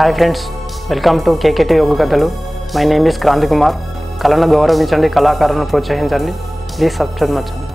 Hi friends welcome to KKT యోగ కథలు my name is Kranti Kumar కళను గౌరవించండి కళాకారులను ప్రోత్సహించండి. ప్లీజ్ సబ్స్క్రైబ్ మచ్చండి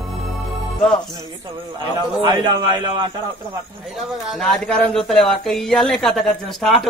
నా అధికారం చూస్తలేవు అక్క ఇయ్యాలనే కథ ఖర్చు స్టార్ట్.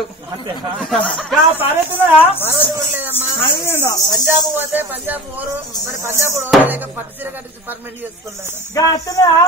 పంజాబ్ పోతే పంజాబ్ ఓరు మరి పంజాబ్ ఓరు లేక పట్టు చీర కట్టి పర్మనెంట్ చేసుకున్నారు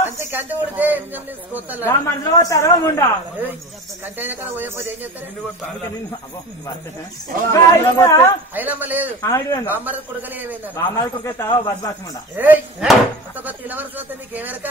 అంతే కంటి కొడితే ఎంజం తీసుకోవాలి కంటి అయినా కదా పోయకపోతే ఏం చేస్తారు? అయినమ్మ లేదు. బామ్మర్ కొడుకలే ఏమైందా? ఏమెరక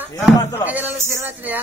ప్రజలకు చీరలు వచ్చినాయా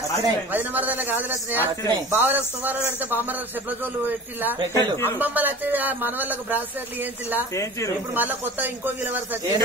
వదిన మరదలకు గాజులు వచ్చినాయా బావలకు తువాలు పెడితే బామ్మర్లకు చెప్పుల జోలు పెట్టిల్లా. అమ్మమ్మలు వచ్చి మనవళ్ళకు బ్రాస్లెట్లు ఏంటిల్లా ఇప్పుడు మళ్ళీ కొత్త ఇంకో వీల వరుస వచ్చింది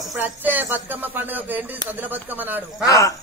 ఇప్పుడు వచ్చే బతుకమ్మ పండుగ ఏంటి? సద్దుల బతుకమ్మ నాడు.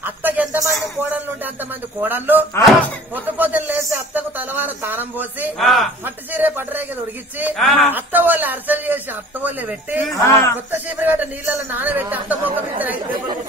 అత్తకి ఎంత మంది కోడళ్ళు ఉంటే అంత మంది కోడళ్ళు పొద్దు పొద్దున్న లేచి అత్తకు తలవార తానం పోసి పట్టు చీర పట్టురేగలు ఉడిగించి అత్త వాళ్ళే అరసలు చేసి అత్త వాళ్ళే పెట్టి కొత్త చీపురు గట్ట నీళ్ళలో నానబెట్టి అత్త మొక్క మీద ఐదు పేపర్లు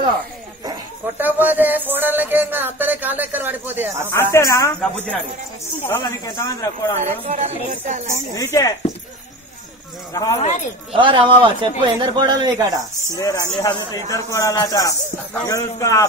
ఏమవుతుందో కొట్టకపోతే కోడళ్ళకేం అత్తలే కాళ్ళ రెక్కలు పడిపోతాయి. బుద్ధినాడు నీకే ఓ రామావా చెప్పు ఎందరు కోడలు అసలు ఇద్దరు కొడాలట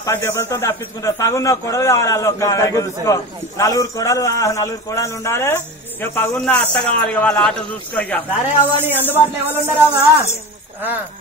పది దెబ్బలతో తప్పించుకుంటారు. పగున్న కొడలు కావాలి ఒక చూసుకో నలుగురు కొడలు నలుగురు కొడలు ఉండాలి. ఇక పగున్న అత్త కావాలి ఇక వాళ్ళ ఆట చూసుకో ఇక. సరే అవ్వ నీ అందుబాటులో ఎవరు ఉండరావా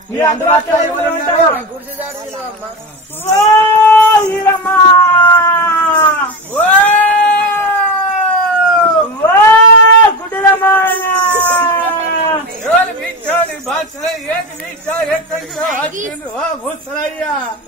నీ అందుబాటులో ఎవరు ఉంటారు గుడిసె జాడు విలువమ్మ. ఓ!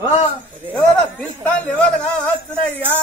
ఓ ఎవరో పిస్తాలు ఎవరు వస్తున్నాయ్యా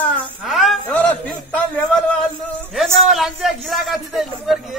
ఎవరో పిస్తాలు ఎవరు వాళ్ళు? ఏదో లంచే గిరాక్ వచ్చింది ఇప్పటికి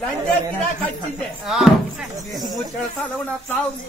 లంచే గిరాక్ వచ్చింది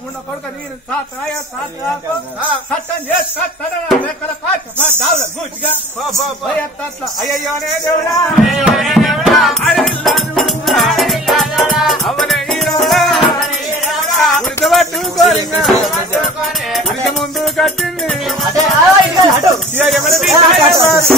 ఉన్న కొడుక నేను సాతాయ సాతాకు సట్టం చేసి సట్టన లెక్కల పాట దావుల గూటిగా అట్లా అయ్యయ్యో నే దేవుడా అవనే ఈరోడా ఉడకబట్టు కోరింగా ఉడక ముందు కట్టింది అదే ఆ, ఇక్కడ అటు ఎవరి విజయవారు?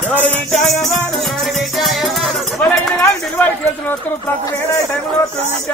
ఎవరి విజయవారు? డెలివరీ కేసులు వస్తారు ప్రతి వేరే టైంలో వస్తుంది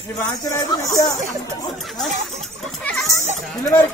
ఈ వాంఛన అయితే బిడ్డ. డెలివరీ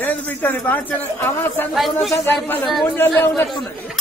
ఏది బిడ్డ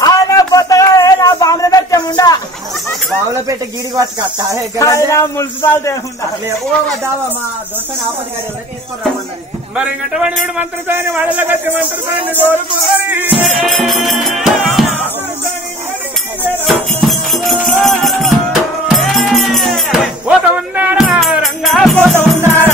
ఆయన కొత్తగా ఏ నా బాంబులు పెట్టముండా బావుల పెట్ట గీడికి పట్టుకొస్తా ఆయన మున్సిపాలిటీ ఉండా ఓ దావా మా దోస్తని ఆపది గారి ఎవరైనా మరి వాళ్ళ గట్టి మంత్రుతాని కోరుకోవాలి పోత ఉన్నారా రంగా పోత ఉన్నారా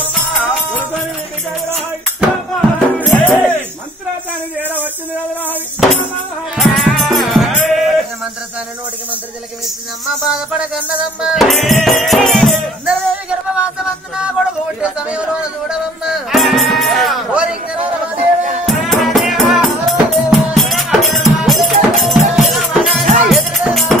ఆయన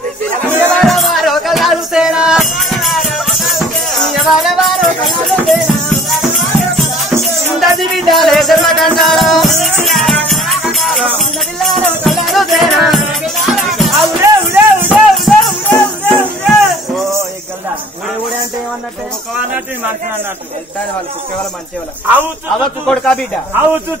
మనిషి అన్నట్టు దాని వాళ్ళు కుక్క వాళ్ళ మంచి వాళ్ళ అవు తు- అవకు కొడుకా బిడ్డ. అవు తు-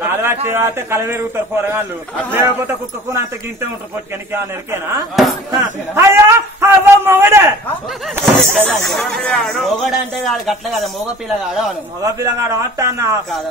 కాలువట్టి అయితే పోరగాళ్ళు. లేకపోతే కుక్కకు అంత గింతే ఉంటారు కొట్టుకనికి ఎరికేనా? అయ్యా మొగడే. మొగడు అంటే కాదు గట్ల కదా మోగ పిల్ల కాదు అను మగ పిల్లగాడు అట్ట అన్న. కాదు!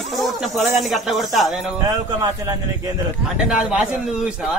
ఇప్పుడు పుట్టిన పొలగాన్ని గట్ల కొడతా నేను? ఒక మా చెల్లని నీకేంద్ర అంటే నాది నువ్వు చూసినావా?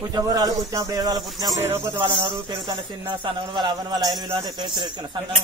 పుచ్చబోరాలు పుట్టినప్పుడు ఏ వాళ్ళు పుట్టినప్పుడు ఏడవకపోతే వాళ్ళ నోరు పెరుగుతుంటే చిన్న సన్నగా వాళ్ళ అవ్వని వాళ్ళ ఐదు అంటే పెరుగుతుంది సన్నగా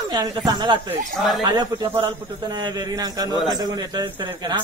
ఉంది అది ఇట్లా సన్నగా వస్తుంది అదే పుచ్చపోరాలు పుట్టుతూనే పెరిగినాక నోరు పెద్దగా ఉండి ఎట్లా తెలుస్తుంది కదా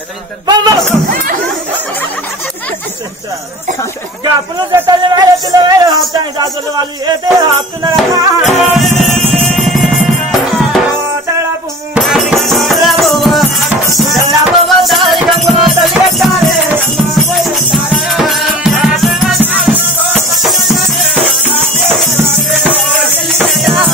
అప్పుడు చెట్టాలి వేరే పిల్ల వేరే ఆపుతాయి దాచులు వాళ్ళు ఏదే ఆపుతున్నారమ్మా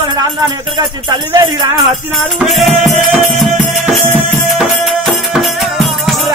కొడుకు ఎత్తుకొని రాను ఎదురుగా వచ్చి తల్లి వేడి రా వచ్చినారు.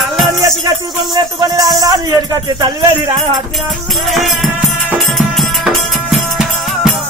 అల్లని ఎత్తుగా కొడుకు ఎత్తుకొని రాను రాను ఎదురుకొచ్చి తల్లిదే నీ రాయ వచ్చినారు.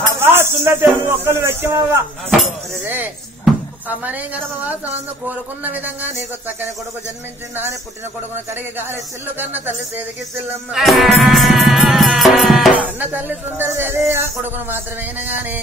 అబ్బా సుందతే ఒక్కరు వెచ్చమవ్వా అమ్మనే గర్భవాసమందు కోరుకున్న విధంగా నీకు చక్కని కొడుకు జన్మించిందా అని పుట్టిన కొడుకును కడిగి గాలి సిల్లు కన్న తల్లి సేదికి సిల్లమ్మ. అన్న తల్లి సుందరదేవి ఆ కొడుకును మాత్రమేనా గాని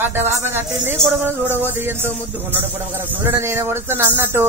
అడ్డవాప కట్టింది. కొడుకును చూడబోతే ఎంతో ముద్దుకున్నాడు కొడుకు సూర్యుడు నేను పడుతున్నా అన్నట్టు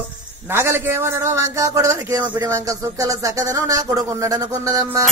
నాగలికేమో వంక కొడుకునికేమో పిడి వంక సుక్కల సకదనం నా కొడుకు ఉన్నాడనుకున్నదమ్మా.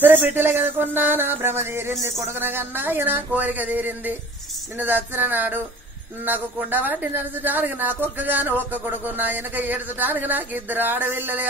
సరే కనుకున్నా నా భ్రమ తీరింది. కొడుకున కన్నా నా కోరిక తీరింది. నిన్ను దచ్చిన నాడు నాకు కుండ వాటి నడుచడానికి నాకు ఒక్కగాను ఒక్క కొడుకు నా వెనక ఏడుచడానికి నాకు ఇద్దరు ఆడపిల్లలే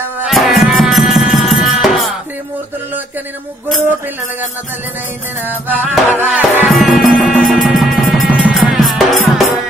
త్రిమూర్తులలో వచ్చి నేను ముగ్గురు పిల్లలు కన్న తల్లినైంది నా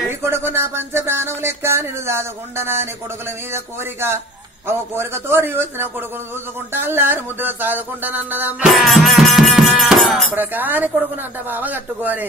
ఈ కొడుకు నా పంచ ప్రాణం లెక్క నేను దాదకుండనా నా కొడుకుల మీద కోరిక. ఓ కోరికతో వచ్చిన కొడుకును చూసుకుంటా అల్లారి ముద్ర సాదుకుంటానన్నదమ్మా. ఇప్పుడు కాని కొడుకును అంట బావ కట్టుకోని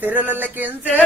సిరులకించే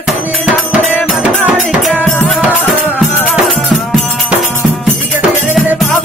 బాబ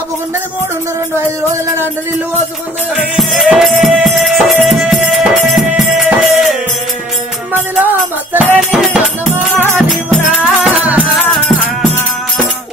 మురికి మేలు మూడు ఉన్న రెండు ఐదు రోజుల నన్ను అంట నీళ్ళు పోసుకున్నది మదిలో మత్తలేని అన్నమా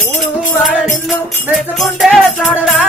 ఊరు వాడ నిన్ను మెచ్చుకుంటే చాడరా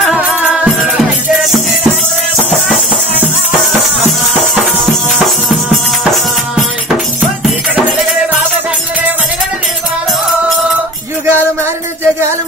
జగాలు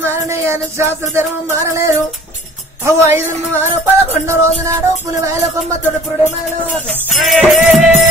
అని శాస్త్ర ఐదు మారు పదకొండు రోజు నాడు పులి వేల కొమ్మ తొడుపురుడు జాబిల్లి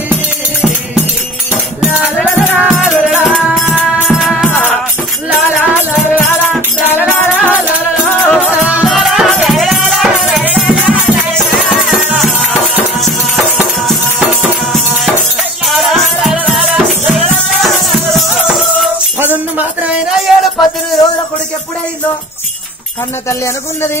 కన్న తల్లి అనుకున్నది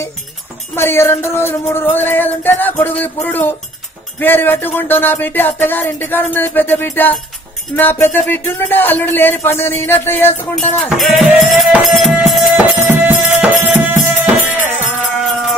మరి ఈ రెండు రోజులు మూడు రోజులు అయ్యేది ఉంటే నా కొడుకు పురుడు. పేరు పెట్టుకుంటూ నా బిడ్డ అత్తగారి ఇంటికాడ ఉన్నది పెద్ద బిడ్డ. నా పెద్ద బిడ్డ ఉన్న అల్లుడు లేని పండుగ నేనట్లా చేసుకుంటానా?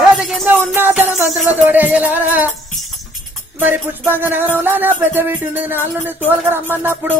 ఏది కింద ఉన్న తన మంత్రులతోడే అయ్యలారా? మరి పుష్పంగ నగరంలో నా పెద్ద బిడ్డ ఉన్నది నా అల్లుడిని తోలుగా రమ్మన్నప్పుడు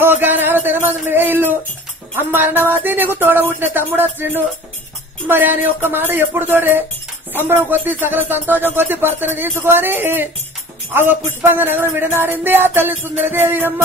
ఓ నాడు తన మంత్రులు వేయిల్లు అమ్మ అన్నవాది నీకు తోడగుట్టిన తమ్ముడు వచ్చిండు. మరి అని ఒక్క మాట ఎప్పుడు తోడే? సంబరం కొద్ది సకల సంతోషం కొద్ది భర్తను తీసుకొని అవ పుష్పంగ నగరం విడనాడింది. ఆ తల్లి సుందరదేవి అమ్మ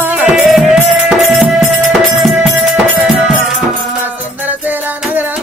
సుందరశీల నగరం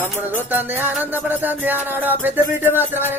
తమ్ముడు చూస్తుంది ఆనందపడుతుంది. ఆనాడు ఆ పెద్ద బిడ్డ మాత్రమే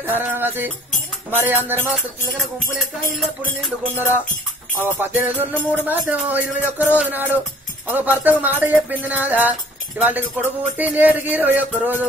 అది. మరి అందరి మాత్రం చిలకన గుంపు లెక్క నిండుకున్నారా? ఒక పద్దెనిమిది ఉన్న మూడు మాత్రం ఇరవై ఒక్క రోజు నాడు ఒక భర్తకు మాట చెప్పింది నాదా వాళ్ళకి కొడుకు పుట్టి నేటికి ఇరవై ఒక్క రోజు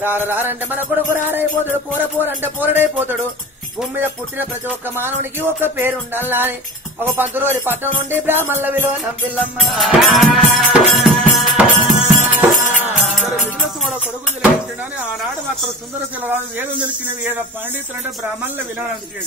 రారు రారంటే మన కొడుకు రారైపోతాడు పోర పోరంటే పోరడైపోతాడు భూమి మీద పుట్టిన ప్రతి ఒక్క మానవునికి ఒక పేరు అని ఒక పంతులోని పట్టణం నుండి బ్రాహ్మణుల విలువ నమ్మిల్లమ్మ బిజినెస్ వాడు కొడుకు జలగించడాని ఆనాడు మాత్రం సుందర శిలరాజు వేదం తెలిసిన వేద పండితులు అంటే బ్రాహ్మణుల వినడానికి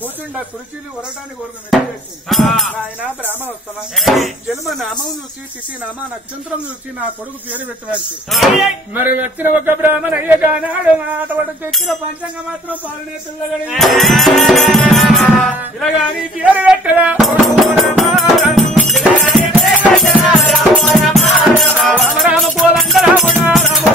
కూర్చుండ కుర్చీలు ఉరటానికి ఊరుకు మెచ్చేసి. ఆయన బ్రాహ్మణ వస్తానా జన్మ నామం చూసి తిథి నామ నక్షత్రం చూసి నా కొడుకు పేరు పెట్టవచ్చు. మరి వచ్చిన ఒక బ్రాహ్మణ అయ్య కానాడు మాట వాడు తెచ్చిన పంచంగ మాత్రం పాలనే పిల్లగడి ఇలాగాని పేరు పెట్టరా? రామ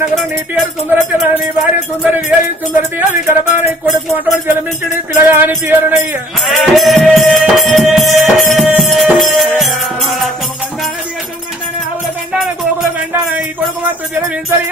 నగరం నీ పేరు సుందర పిల్ల నీ భార్య సుందరి దేవి సుందరి దేవి గర్భాన్ని కొడుకు అటువంటి జలమించడి పిల్లగాని పేరునయ్య ఆవుల గండాన గోకుల గండాన ఈ కొడుకు మాత్రం జలమించరు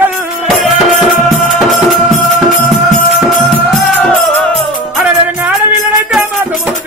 ఆడపిల్లలైతే మాత్రం ముందు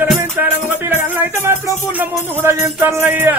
మాత్రం పుల్ల ముందు కూడా జించాలయ్యా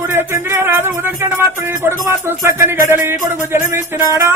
పక్క సూర్య రాదు మాత్రం ఈ కొడుకు మాత్రం చక్కని గడలి ఈ కొడుకు జలమించినాడా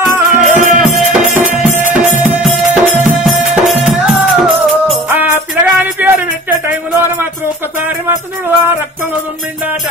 ఆ పిల్లగాని పేరు పెట్టే టైంలో మాత్రం ఒక్కసారి మాత్రం ఆ రక్తంలో దుమ్మిండాట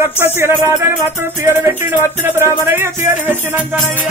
పేరు రక్తశీల రాదని మాత్రం పేరు పెట్టిన వచ్చిన బ్రాహ్మణయ్య పేరు పెట్టినాకనయ్య.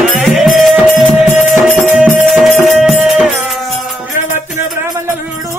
వచ్చిన బ్రాహ్మణులు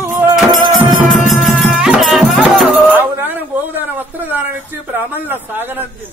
ఇచ్చి బ్రాహ్మణుల సాగనంది.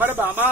మరి బామా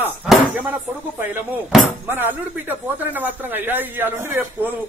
మన కొడుకు పైలము. మన అల్లుడు బిడ్డ పోతానంటే మాత్రం అయ్యా ఈ అల్లుడు రేపు పోదు.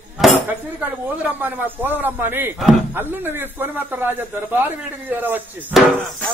కచేరి కాడి పోదు రమ్మని మా పోదం రమ్మని. అల్లుడిని తీసుకొని మాత్రం రాజా దర్బారు వేడికి చేరవచ్చు.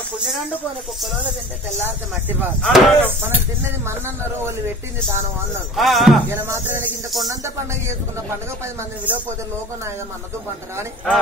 పుణ్యనండు కొని కుక్కలో తింటే తెల్లారితే మట్టి మనం తిన్నది మన్నన్నారు వాళ్ళు పెట్టింది దానం అన్నారు ఇలా మాత్రం ఇంత కొండంత పండుగ చేసుకున్న పండుగ పది మందిని విలువపోతే లోకం నాయన మన్నతో పంటరా అని. ఆ.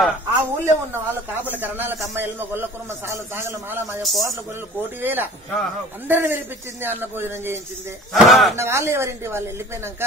ఊళ్ళో ఉన్న వాళ్ళు కాపుల కరణాల కమ్మ ఎల్మ గొల్ల కుర్మ సాలు సాగల మాల మాయ కోట్ల గొల్లలు కోటి వేల. అందరిని వినిపించింది అన్న భోజనం చేయించింది. అన్న వాళ్ళు ఎవరింటి వాళ్ళు? వెళ్ళిపోయినాక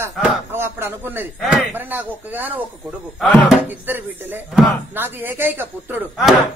అప్పుడు అనుకున్నది. మరి నాకు ఒక్కగానో ఒక కొడుకు. నాకు ఇద్దరు బిడ్డలే. నాకు ఏకైక పుత్రుడు.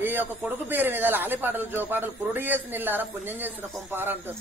ఈ యొక్క కొడుకు పేరు మీద ఆలిపాటలు జోపాటలు పురుడు చేసి నిల్లారా పుణ్యం చేసిన కొంపార అంటారు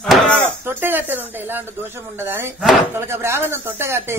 తొట్టె కట్టేది ఉంటే ఇలాంటి దోషం ఉండదని తొలక బ్రాహ్మణం తొట్టె కట్టి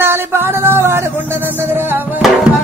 లాలి పాటలో వాడుకుంటున్నది రామ ఏంటవా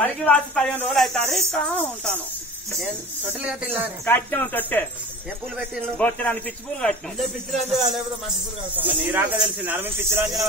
పనికి వాసి పదిహేను రోజులు అవుతారు ఇంకా ఉంటాను. తొట్టెలు కట్టిల్లా తొట్టే. ఏం పూలు బొచ్చడానికి పిచ్చి పూలు కట్టినాం. నీ రాక తెలిసి నరమి పిచ్చిరాంజన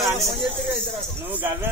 నువ్వు గవ్వే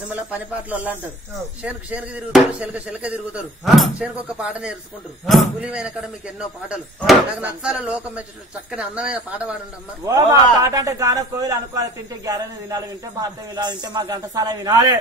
మిమ్మల్ని పని పాటలు వాళ్ళు అంటారు. శేనుకు శేనుకు తిరుగుతారు శెలక శెలక తిరుగుతారు. శేనుకు ఒక పాట నేర్చుకుంటారు. పులిమైన కాడ మీకు ఎన్నో పాటలు. నాకు నచ్చాల లోకం మెచ్చిన చక్కని అందమైన పాట పాడండి అమ్మా మా పాట అంటే గాన కోయిలు అనుకోవాలి తింటే గ్యారెన్ వినాలి వింటే భారత వినాలి వింటే మా గంటసాల వినాలి.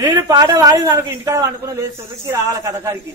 నేను పాట వాడి నాకు ఇంటికాడ అనుకుని లేదు చెరుకి రావాలి కథకాడికి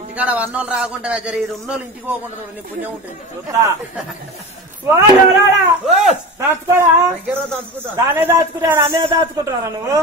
ఇంటికాడ వన్నోళ్ళు రాకుండా జరిగి ఉన్నోళ్ళు ఇంటికి పోకుండా నీ పుణ్యం ఉంటుంది. దాచుకోరా? దానే దాచుకుంటా. అన్నీ దాచుకుంటారా నువ్వు?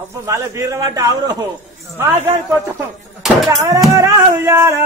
అబ్బ మళ్ళీ బీర్ర పడ్డ ఆవురు మా గారి కొంచెం రారా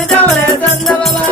ఉయ్యాలా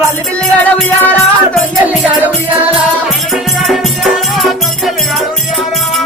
వాళ్ళు పిల్లిగాడ ఉయ్యారా తొంగెల్లిగాడ ఉయ్యారా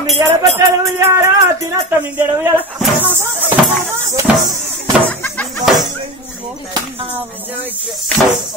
మిరియాల పచ్చడి ఉయ్యాలా తినత్త మింగడ ఉయ్యాలా?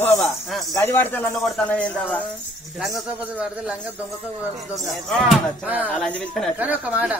ఓబా గది పడితే నన్ను కొడతాను ఏందావా లంగ సోపతి పడితే లంగ దొంగ సోప దొంగ కానీ ఒక మాట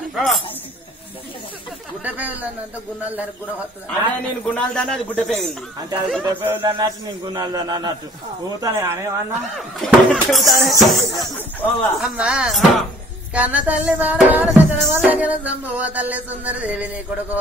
గుడ్డ పేగులు అంటే గుణాలు దానికి గుణం నేను గుణాలు దాన్ని అది గుడ్డ పేగింది అంటే అది గుడ్డపేలు అన్నట్టు నేను గున్నాలు అన్నట్టు అమ్మా కన్న తల్లి బాడవాడ సకల వల్ల సంభవ తల్లి సుందరి దేవి నీ కొడుకు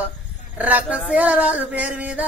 రత్నశీల రాజు పేరు మీద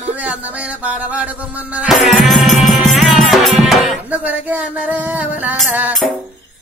నువ్వే అందమైన పాట పాడుకోమన్నా అందుకొరకే అన్నరే అవలారా?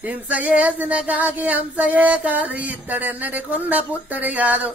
హింస చేసిన కాకి హంసయే కాదు. ఇత్తడెన్నడికున్న పుత్తడి కాదు.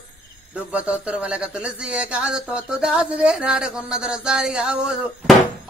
దుబ్బ తొత్తురు వలక తులసియే కాదు. తొత్తు దాసుదే నాడుకున్న దొరసారి కావోదు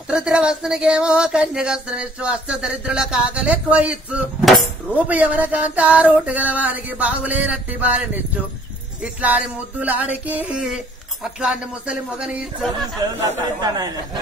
తృతీయ వస్తునికేమో కన్యగస్త్రం ఇచ్చు. అష్ట దరిద్రుల కాకలు ఎక్కువ ఇచ్చు. రూపు ఎవరకంటారు గల వారికి బాగులేనట్టి బారినిచ్చు. ఇట్లాంటి ముద్దులాడికి అట్లాంటి ముసలి మొగని ఇచ్చు.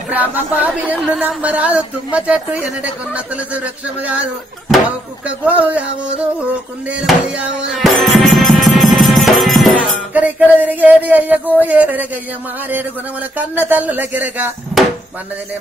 బ్రహ్మ పాపి నమ్మరాదు తుమ్మ చెట్టు ఎనటకున్న తులసి వృక్షము కాదు. అవు కుక్క గోవు కావోదు కుందేలు బలి కావోదు ఇక్కడ ఇక్కడ తిరిగేది అయ్యకు ఏ వెరగయ్య మారేడు గుణముల కన్న తల్లుల గిరక మన్నదిలే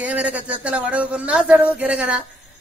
ఏ వెరక చెత్తల వడుగుకున్నా చడువు గిరగన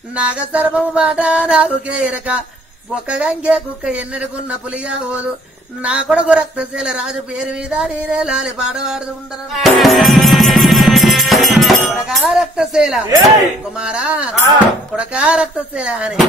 నాగ సర్వము బాట నాగుకే ఇరక ఒక్క గంగే కుక్క ఎన్నడుకున్న పులిగా పోదు నా కొడుకు రక్తశీల రాజు పేరు మీద నేనే లాలి పాట పాడుతూ ఉంటాను. కొడకా రక్తశీల. కుమారా కొడకా రక్తశీల అని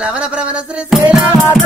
లవణ ప్రవణ శ్రీశీల మాత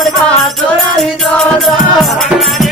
মন কাতরার জল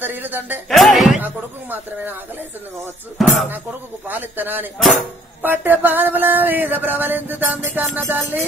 తరీలుతండే నా కొడుకు మాత్రమే ఆకలేసింది కావచ్చు. నా కొడుకు పాలు ఇత్తనా అని పట్టె పాదముల మీద ప్రబలించుతుంది కన్న తల్లి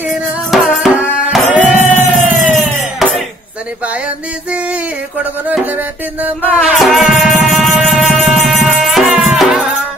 శనిపాయం తీసి కొడుకును ఇట్లా పెట్టిందమ్మా.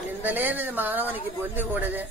నిందలేనిది మానవునికి బొంది కూడదే.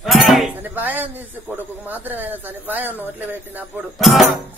శనిపాయం తీసి కొడుకు మాత్రమే శనిపాయం నోట్లో పెట్టినప్పుడు.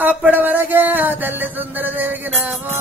అప్పటి వరకే ఆ తల్లి సుందరదేవికి నామో.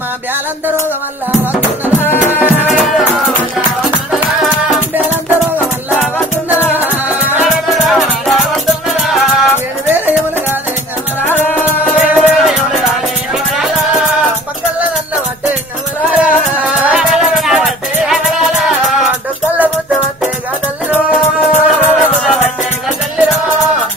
మా బ్యాలంత రోగం వల్ల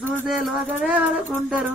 చూసే లోకమే అనుకుంటారు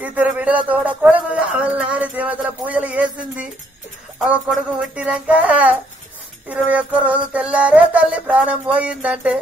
ఇద్దరు బిడ్డల తోడ కొడుకు కావాలని దేవతల పూజలు చేసింది. ఒక కొడుకు పుట్టినాక ఇరవై ఒక్క రోజు తెల్లారే తల్లి ప్రాణం పోయిందంటే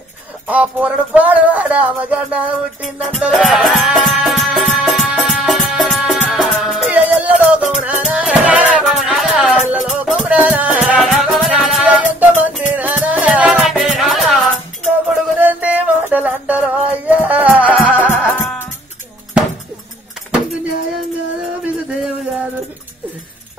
ఆ పోరడు పాడు ఆడ అవగండ పుట్టిందంటారు అంటారు అయ్యా.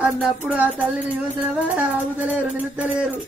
అన్నప్పుడు ఆ తల్లిని చూసినవా? ఆగుతలేరు నిలుతలేరు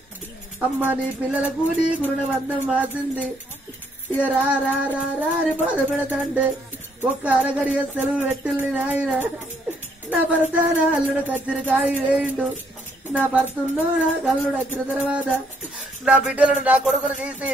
అమ్మ నీ పిల్లలకు నీ గురుణబంధం మాసింది ఇక రా రా రా రా అని బాధ పెడతాంటే ఒక్క అరగడియ సెలవు పెట్టిల్ని నాయన నా భర్త నా అల్లుడు కచ్చిరి కాగి వేయిండు. నా భర్తను నా కల్లుడు వచ్చిన తర్వాత నా బిడ్డలను నా కొడుకులు తీసి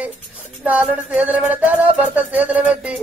నా అల్లుడు చేతులు పెడతా నా భర్త చేతులు పెట్టి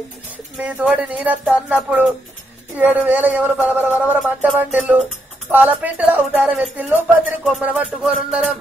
మీ తోటి నేనత్త అన్నప్పుడు ఏడు వేల ఎవరు బరబర బరబర మంట మండిల్లు పాల అవతారం ఎత్తిల్లు పత్రి కొమ్మన పట్టుకోనున్నారు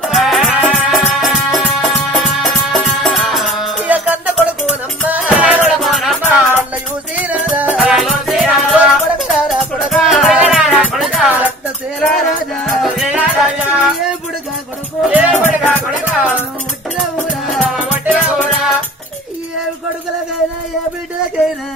ఏ కొడుకులకైనా ఏ బిడ్డలకైనా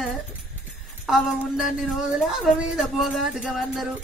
అవ ఉన్నన్ని రోజులు అవ మీద పోగాటుగా అన్నారు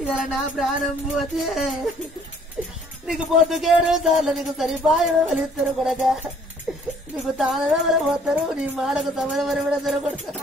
ఇలా నా ప్రాణం పోతే నీకు పొద్దుకేడు సార్లు నీకు సరిపాయం వెళిస్తారు కొడక. నీకు తాళవెవరు పోతారు నీ మాలకు తమరెవరు విడతారు కొడతారు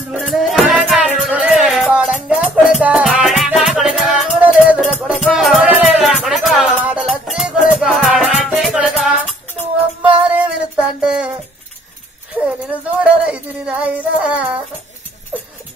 చూడలే కొడక చూడలేదురా కొడక మాటలచ్చి కొడక నువ్వు అమ్మానే విలుస్తాంటే నేను చూడరైతిని నాయనా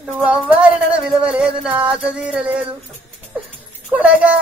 నువ్వు అవ్వారి నన్ను విలువలేదు నా ఆశ తీరలేదు. కొడగా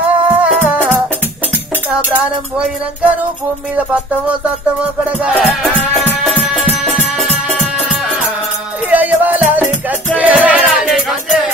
నా ప్రాణం పోయినాక నువ్వు భూమి మీద పత్తవో సత్తవో కొడగా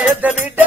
పెద్ద బిడ్డ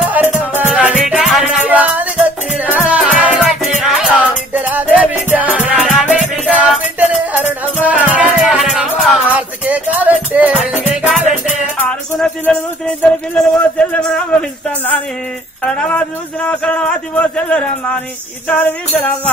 అనుకున్న పిల్లలు చూసిన ఇద్దరు పిల్లలు ఓ చెల్లెమ్మ పిలుస్తానని చూసిన కరణవాతి ఓ చెల్లరమ్మాని. ఇద్దరు విద్యరమ్మ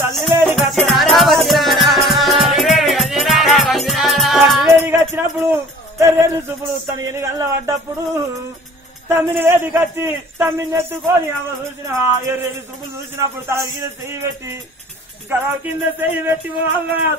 తల్లి వేడికి తల్లి వచ్చినప్పుడు తెర్రెడు చూపుడు తన ఎని గల్ల పడ్డప్పుడు తమ్మిని వేదికి వచ్చి తమ్మిని ఎత్తుకొని అమ్మ చూసిన ఎర్రెడు చూపులు చూసినప్పుడు తన మీద చెయ్యి పెట్టి గడవ కింద చెయ్యి పెట్టి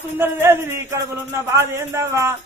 సుందరి వేదిని కడుపులున్న బాధ ఏందమ్మా?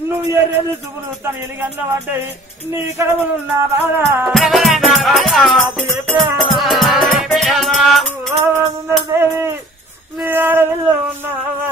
నువ్వు ఎర్రెడు చూపులు తన ఎలిగల్ల పడ్డాయి నీ కడుపులున్న బాధ. దేవి నీ అడవిలో ఉన్నావా?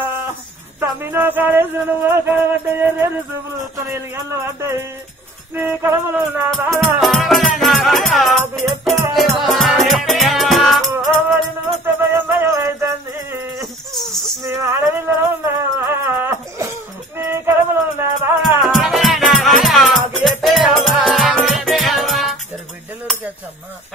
తమ్మినో కాలేజీ నువ్వు కడబడ్డ ఎర్రెడు చూపులు తన ఎలిగల్ల పడ్డాయి నీ కడుపులో ఉన్న బాధ.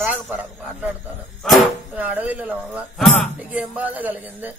పరాగు పరాగు మాట్లాడుతాను. అడవిలో అమ్మ నీకేం బాధ కలిగింది?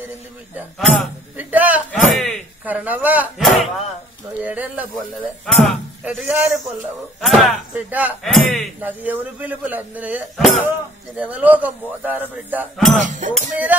తీరింది బిడ్డ బిడ్డ కరణవ్వా నువ్వు ఏడేళ్ళ పొల్లవే ఎటుగాని పొల్లవు బిడ్డ నాకు ఎవరి పిలుపులు అందినాయే నేను ఎవలోకం పోతాను బిడ్డ మీద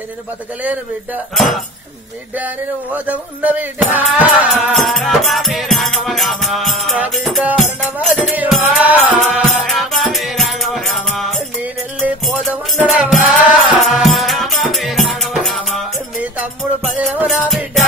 నేను బతకలేను బిడ్డ బిడ్డ నేను ఓద ఉన్న బిడ్డ బిడ్డ అరుణమాదిరి తమ్ముడు బిడ్డ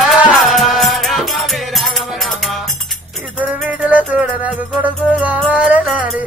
ఇద్దరు బిడ్డల చూడ నాకు కొడుకు కావాలి నాని.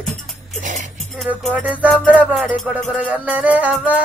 నేను కోటి సంబరపడి కొడుకులు కన్ననే అమ్మా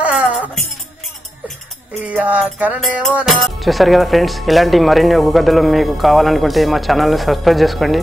చూసారు కదా ఫ్రెండ్స్ ఇలాంటి మరిన్ని ఒగ్గు కథలు మీకు కావాలనుకుంటే మా ఛానల్ని సబ్స్క్రైబ్ చేసుకోండి.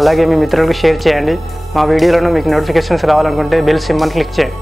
అలాగే మీ మిత్రులకు షేర్ చేయండి. మా వీడియోలను మీకు నోటిఫికేషన్స్ రావాలనుకుంటే బెల్ సింబల్ క్లిక్ చేయండి.